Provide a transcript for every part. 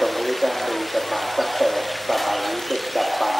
ตรงนี้จะมีกันมาตั้งแต่สมัยเด็กดับปา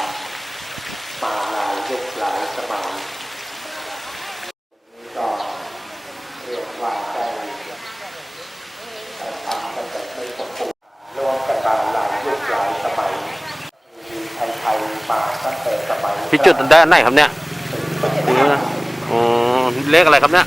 มาหลายยุคหลายสมัยนี่ก็เรียกว่าได้ทำกันแบบไม่สมบูรณ์ร่วมกันมาหลายยุคหลายสมัยมีไทยๆมาตั้งแต่สมัยพี่จุดได้านไหนครับเนี่ยอ๋อเลขอะไรครับเนี่ย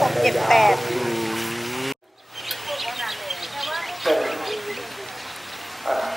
หกเจ็ดแปด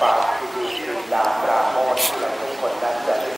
อืมฝากที่ดีคือดาปราโมทและทุกคนนั้นจะได้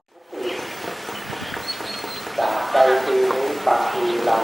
จากใจปีนี้บางทีเรา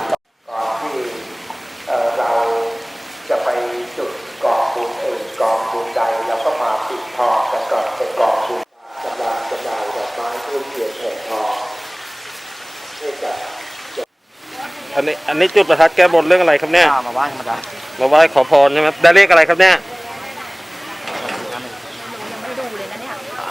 ก่อนที่เอ่อเราจะไปจุดกองบุญเองกองบุญใดเราก็มาปิดทองกันก่อนเป็นกองบุญกำลังจำหน่ายดอกไม้ทูบเทียนแผ่นทองเพื่อจะอันนี้อันนี้จุดประทัดแก้บนเรื่องอะไรครับเนี่ยมาไหว้ธรรมดามาไหว้ขอพรใช่ไหมได้เลขอะไรครับเนี่ย ยังไม่ดูเลยนะ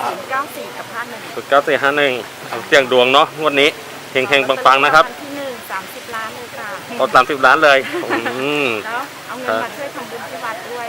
เนี่ยศูนย์เก้าสี่กับห้าหนึ่งสุดเก้าสี่ห้าหนึ่งเอาเสี่ยงดวงเนาะงวันนี้เฮงเฮงๆปังๆนะครับที่หนึ่งสามสิบล้านเลยค่ะเอาสามสิบล้านเลยอืมแล้วเอาเงินมาช่วยทำบุญที่วัดด้วย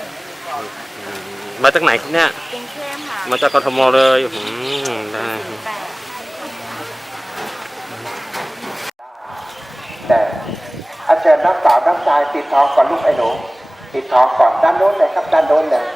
มาจากไหนครับเนี่ย กรุงเทพค่ะมาจากกทมเลยอืมได้แปดแต่อาจารย์น้ำสาวน้ำชายติดทองก่อนลูกไอ้หนูติดทองก่อนด้านโน้นเลยครับด้านโน้นเลย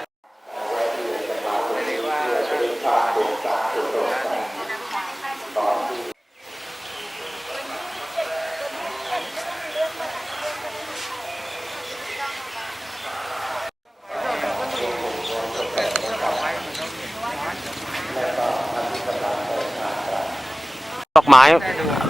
ไม้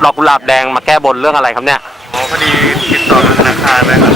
ดอกกุหลาบแดงมาแก้บนเรื่องอะไรครับเนี่ยอ๋อพอดีติดต่อกับธนาคารเลยครับ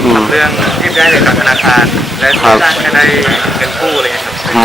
อืมเรื่องที่ได้เลยกับธนาคาร และครับที่ได้ให้ได้เงินกู้อะไรเงี้ยครับโอ้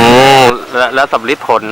แล้วแล้วสำลิดผล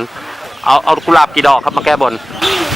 เอาเอากุหลาบกี่ดอกครับมาแก้บน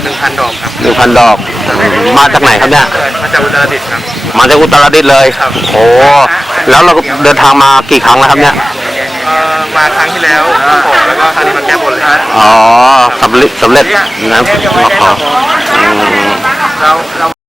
หนึ่งพันดอกครับหนึ่งพันดอก มาจากไหนครับเนี่ยเกิดมาจากอุตรดิตถ์ครับ มาจากอุตรดิตถ์เลยครับ โอ้แล้วเราก็เดินทางมากี่ครั้งแล้วครับเนี่ย เอ่อมาครั้งที่แล้วขอแล้วก็ครั้งนี้มาแก้บนเลยครับ อ๋อ สำเร็จสำเร็จนะมาขออืมเราเรา